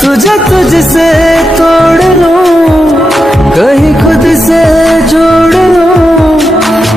तुझे तुझसे तोड़ लूँ, कहीं खुद से जोड़ लूँ।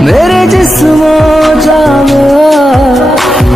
मेरे जिस्मों जाम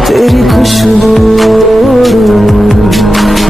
तेरी खुशबू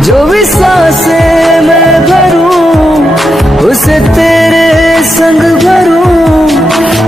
जो भी सांसे मैं भरूं, उसे तेरे संग भरूं।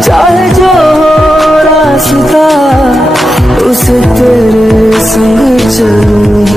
चाहे जो हो रास्ता, उसे तेरे संग चलूँ।